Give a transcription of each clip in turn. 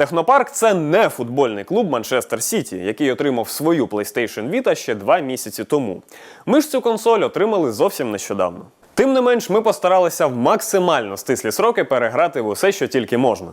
Технопарк це не футбольний клуб Манчестер Сіті, який отримав свою PlayStation Vita ще два місяці тому. Ми ж цю консоль отримали зовсім нещодавно. Тим не менш, ми постаралися в максимально стислі сроки переграти в усе, що тільки можна.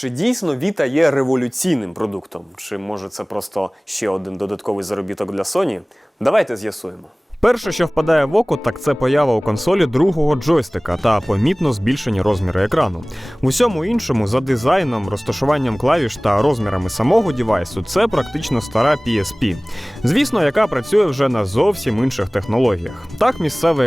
Чи дійсно Vita є революційним продуктом? Чи може це просто ще один додатковий заробіток для Sony? Давайте з'ясуємо. Перше, що впадає в око, так це поява у консолі другого джойстика та помітно збільшені розміри екрану. В усьому іншому, за дизайном, розташуванням клавіш та розмірами самого дівайсу, це практично стара PSP. Звісно, яка працює вже на зовсім інших технологіях. Так, місцевий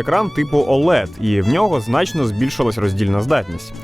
екран типу OLED, і в нього значно збільшилась роздільна здатність.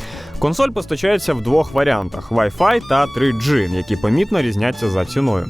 Консоль постачається в двох варіантах: Wi-Fi та 3G, які помітно різняться за ціною.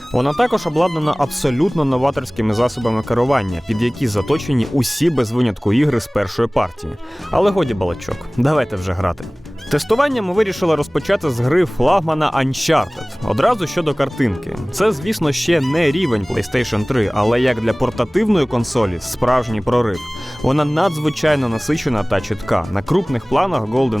Вона також обладнана абсолютно новаторськими засобами керування, під які заточені усі без винятку ігри з першої партії. Але годі балачок, давайте вже грати. Тестування ми вирішили розпочати з гри флагмана Uncharted. Одразу щодо картинки. Це, звісно, ще не рівень PlayStation 3, але як для портативної консолі справжній прорив. Вона надзвичайно насичена та чітка. На крупних планах Golden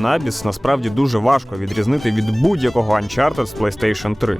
Abyss насправді дуже важко відрізнити від будь-якого Uncharted з PlayStation 3.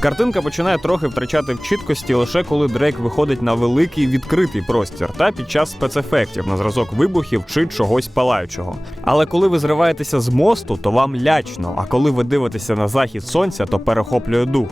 Картинка починає трохи втрачати в чіткості лише коли Дрейк виходить на великий відкритий простір та під час спецефектів на зразок вибухів чи чогось палаючого. Але коли ви зриваєтеся з мосту, то вам лячно, а коли ви дивитеся на захід сонця, то перехоплює дух.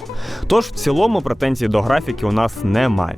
Тож в цілому претензій до графіки у нас немає.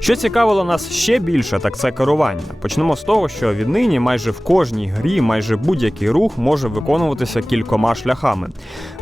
Що цікавило нас ще більше, так це керування. Почнемо з того, що віднині майже в кожній грі, майже будь-який рух може виконуватися кількома шляхами.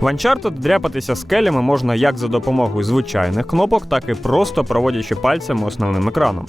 В Uncharted дряпатися скелями можна як за допомогою звичайних кнопок, так і просто проводячи пальцями основним екраном.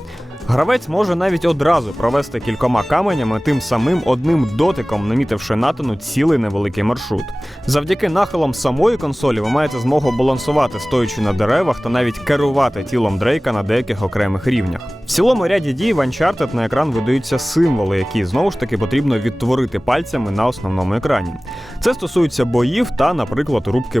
Гравець може навіть одразу провести кількома каменями, тим самим одним дотиком, намітивши натину цілий невеликий маршрут. Завдяки нахилам самої консолі ви маєте змогу балансувати, стоячи на деревах та навіть керувати тілом Дрейка на деяких окремих рівнях. В цілому ряді дій в Uncharted на екран видаються символи, які знову ж таки потрібно відтворити пальцями на основному екрані. Це стосується боїв та, наприклад, рубки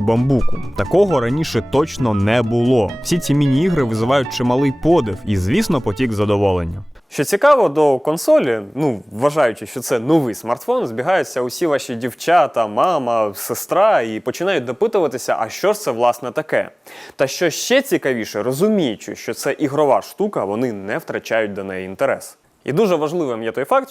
бамбуку. Такого раніше точно не було. Всі ці міні-ігри визивають чималий подив і, звісно, потік задоволення. Що цікаво, до консолі, ну вважаючи, що це новий смартфон, збігаються усі ваші дівчата, мама, сестра і починають допитуватися, а що ж це власне таке. Та що ще цікавіше, розуміючи, що це ігрова штука, вони не втрачають до неї інтерес. І дуже важливим є той факт,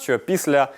що після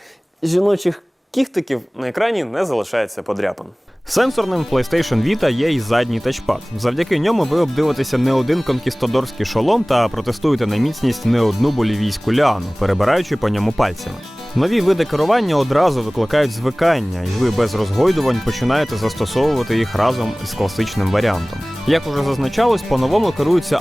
жіночих кіхтиків на екрані не залишається подряпин. Сенсорним PlayStation Vita є і задній тачпад. Завдяки ньому ви обдивитеся не один конкістадорський шолом та протестуєте на міцність не одну болівійську ліану, перебираючи по ньому пальцями. Нові види керування одразу викликають звикання, і ви без розгойдувань починаєте застосовувати їх разом із класичним варіантом. Як уже зазначалось, по-новому керуються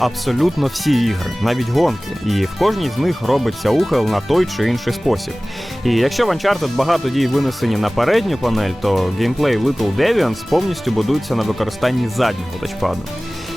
абсолютно всі ігри, навіть гонки, і в кожній з них робиться ухил на той чи інший спосіб. І якщо в Uncharted багато дій винесені на передню панель, то геймплей Little Deviants повністю будується на використанні заднього тачпаду.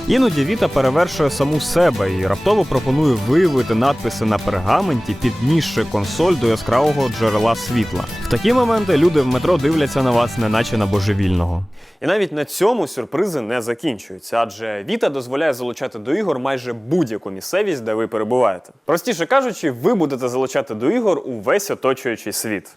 Іноді Віта перевершує саму себе і раптово пропонує виявити надписи на пергаменті, піднісши консоль до яскравого джерела світла. В такі моменти люди в метро дивляться на вас, неначе на божевільного. І навіть на цьому сюрпризи не закінчуються, адже Віта дозволяє залучати до ігор майже будь-яку місцевість, де ви перебуваєте. Простіше кажучи, ви будете залучати до ігор увесь оточуючий світ.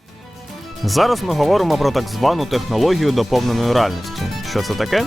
Зараз ми говоримо про так звану технологію доповненої реальності. Що це таке?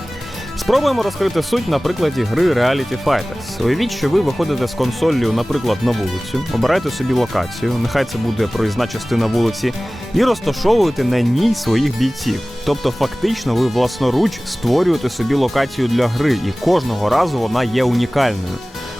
Спробуємо розкрити суть на прикладі гри Reality Fighters. Уявіть, що ви виходите з консоллю, наприклад, на вулицю, обираєте собі локацію, нехай це буде проїзна частина вулиці, і розташовуєте на ній своїх бійців. Тобто, фактично, ви власноруч створюєте собі локацію для гри, і кожного разу вона є унікальною.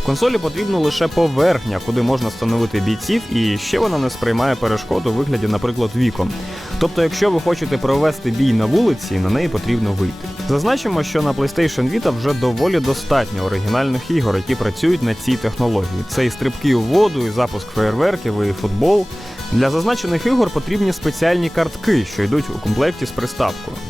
Консолі потрібна лише поверхня, куди можна встановити бійців, і ще вона не сприймає перешкод у вигляді, наприклад, вікон. Тобто, якщо ви хочете провести бій на вулиці, на неї потрібно вийти. Зазначимо, що на PlayStation Vita вже доволі достатньо оригінальних ігор, які працюють на цій технології. Це і стрибки у воду, і запуск феєрверків, і футбол. Для зазначених ігор потрібні спеціальні картки, що йдуть у комплекті з приставкою.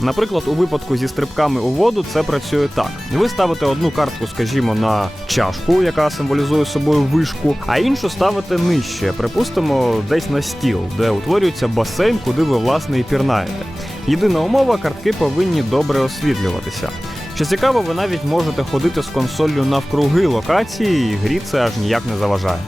Наприклад, у випадку зі стрибками у воду це працює так: ви ставите одну картку, скажімо, на чашку, яка символізує собою вишку, а іншу ставите нижче, припустимо, десь на стіл, де утворюється басейн, куди ви власне і пірнаєте. Єдина умова картки повинні добре освітлюватися. Що цікаво, ви навіть можете ходити з консоллю навкруги локації, і грі це аж ніяк не заважає.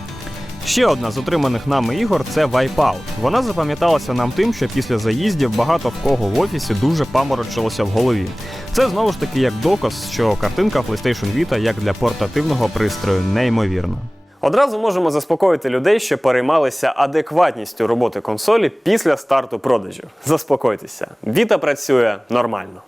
Ще одна з отриманих нами ігор це Wipeout. Вона запам'яталася нам тим, що після заїздів багато в кого в офісі дуже паморочилося в голові. Це знову ж таки як доказ, що картинка PlayStation Vita як для портативного пристрою неймовірна. Одразу можемо заспокоїти людей, що переймалися адекватністю роботи консолі після старту продажів. Заспокойтеся, Vita працює нормально.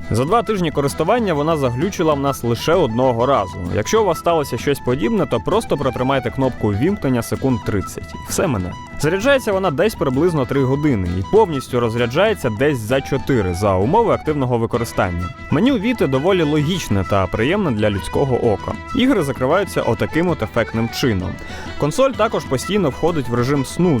За два тижні користування вона заглючила в нас лише одного разу. Якщо у вас сталося щось подібне, то просто протримайте кнопку вімкнення секунд 30. Все мене. Заряджається вона десь приблизно 3 години і повністю розряджається десь за 4 за умови активного використання. Меню Віти доволі логічне та приємне для людського ока. Ігри закриваються отаким от ефектним чином. Консоль також постійно входить в режим сну,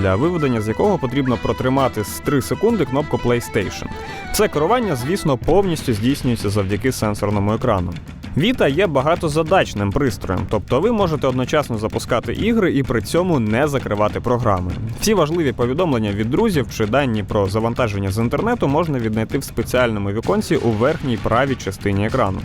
для виведення з якого потрібно протримати з 3 секунди кнопку PlayStation. Це керування, звісно, повністю здійснюється завдяки сенсорному екрану. Vita є багатозадачним пристроєм, тобто ви можете одночасно запускати ігри і при цьому не закривати програми. Всі важливі повідомлення від друзів чи дані про завантаження з інтернету можна віднайти в спеціальному віконці у верхній правій частині екрану.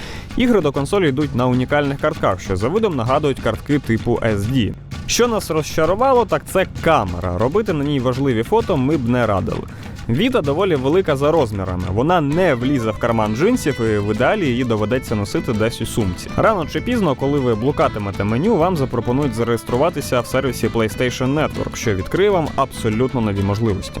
Ігри до консолі йдуть на унікальних картках, що за видом нагадують картки типу SD. Що нас розчарувало, так це камера. Робити на ній важливі фото ми б не радили. Віта доволі велика за розмірами. Вона не влізе в карман джинсів, і в ідеалі її доведеться носити десь у сумці. Рано чи пізно, коли ви блукатимете меню, вам запропонують зареєструватися в сервісі PlayStation Network, що відкриє вам абсолютно нові можливості.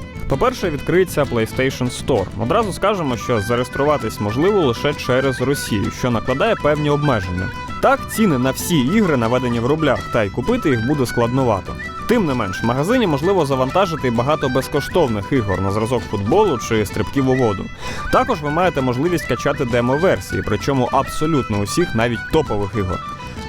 По-перше, відкриється PlayStation Store. Одразу скажемо, що зареєструватись можливо лише через Росію, що накладає певні обмеження. Так, ціни на всі ігри наведені в рублях, та й купити їх буде складновато. Тим не менш, в магазині можливо завантажити багато безкоштовних ігор на зразок футболу чи стрибків у воду. Також ви маєте можливість качати демо-версії, причому абсолютно усіх, навіть топових ігор.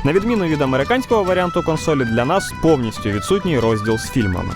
На відміну від американського варіанту консолі, для нас повністю відсутній розділ з фільмами.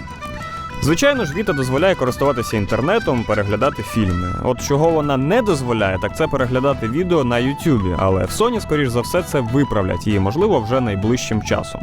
Звичайно ж, Vita дозволяє користуватися інтернетом, переглядати фільми. От чого вона не дозволяє, так це переглядати відео на YouTube, але в Sony, скоріш за все, це виправлять і, можливо, вже найближчим часом.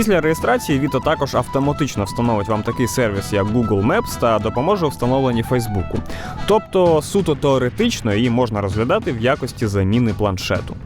Після реєстрації Віто також автоматично встановить вам такий сервіс, як Google Maps, та допоможе у встановленні Фейсбуку. Тобто, суто теоретично її можна розглядати в якості заміни планшету.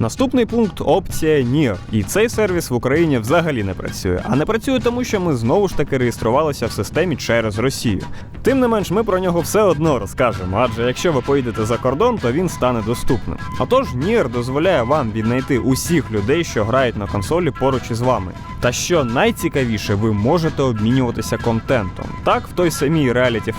Наступний пункт опція NIR. І цей сервіс в Україні взагалі не працює. А не працює тому, що ми знову ж таки реєструвалися в системі через Росію. Тим не менш, ми про нього все одно розкажемо, адже якщо ви поїдете за кордон, то він стане доступним. Отож, NIR дозволяє вам віднайти усіх людей, що грають на консолі поруч із вами. Та що найцікавіше, ви можете обмінюватися контентом. Так, в той самій Reality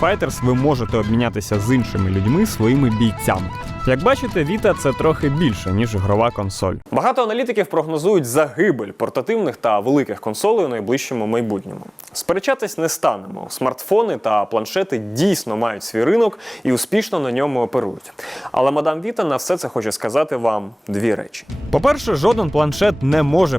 Fighters ви можете обмінятися з іншими людьми своїми бійцями. Як бачите, Vita це трохи більше, ніж ігрова консоль. Багато аналітиків прогнозують загибель портативних та великих консолей у найближчому майбутньому. Сперечатись не станемо. Смартфони та планшети дійсно мають свій ринок і успішно на ньому оперують. Але мадам Віта на все це хоче сказати вам дві речі. По-перше, жоден планшет не може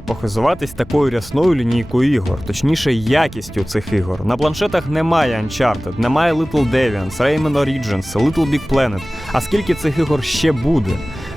похизуватись такою рясною лінійкою ігор, точніше, якістю цих ігор. На планшетах немає Uncharted, немає Little Deviants, Rayman Origins, Little Big Planet. А скільки цих ігор ще буде?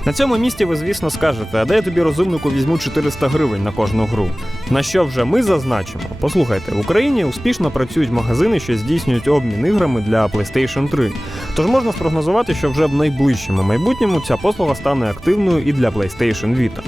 На цьому місці ви, звісно, скажете, а де я тобі розумнику візьму 400 гривень на кожну гру. На що вже ми зазначимо? Послухайте, в Україні успішно працюють магазини, що здійснюють обмін іграми для PlayStation 3. Тож можна спрогнозувати, що вже в найближчому майбутньому ця послуга стане активною і для PlayStation Vita.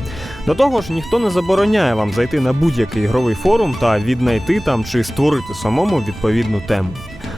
До того ж, ніхто не забороняє вам зайти на будь-який ігровий форум та віднайти там чи створити самому відповідну тему.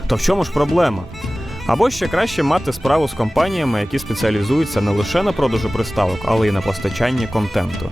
То в чому ж проблема? Або ще краще мати справу з компаніями, які спеціалізуються не лише на продажу приставок, але й на постачанні контенту.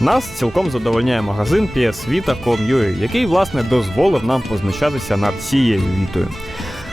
Нас цілком задовольняє магазин PS Vita.com.ua, який власне дозволив нам позначатися над цією вітою.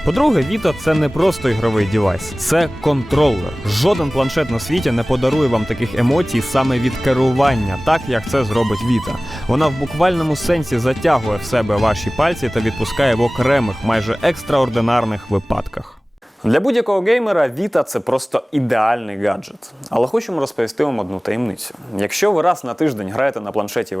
По-друге, Vita – це не просто ігровий девайс, це контролер. Жоден планшет на світі не подарує вам таких емоцій саме від керування, так як це зробить Vita. Вона в буквальному сенсі затягує в себе ваші пальці та відпускає в окремих, майже екстраординарних випадках. Для будь-якого геймера Vita – це просто ідеальний гаджет. Але хочемо розповісти вам одну таємницю. Якщо ви раз на тиждень граєте на планшеті в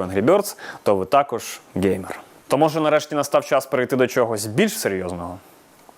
Angry Birds, то ви також геймер. То може нарешті настав час перейти до чогось більш серйозного?